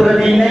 பிரதினை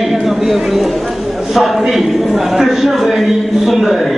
சக்தி கிருஷ்ணவேணி சுந்தரி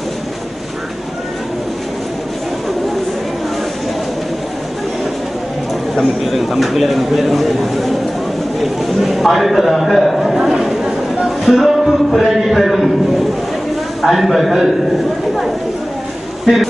அடுத்ததாக சிறப்பு பிறவி பெறும் அன்பர்கள். திரு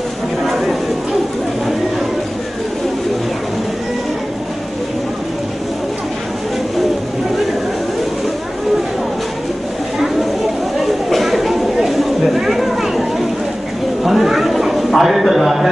அடுத்ததாக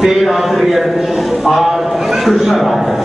பேராசிரியர் ஆர். கிருஷ்ணராஜன்.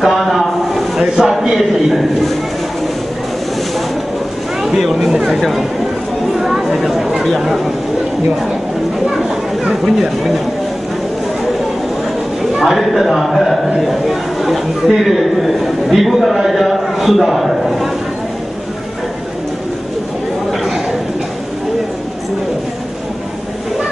கானா சத்தியசீலன் அப்படியே ஒண்ணு இந்த வா. அப்படியே அங்க வா. இங்க வா. இது புரிஞ்சுதா? புரிஞ்சுதா? அடுத்ததாக திரு விபுகராஜா சுதாகர்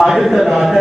அடுத்ததாக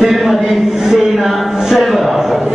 திருமதி சேனா செல்வராசன்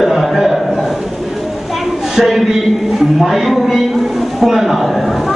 அடுத்ததாக शरीर की माइयों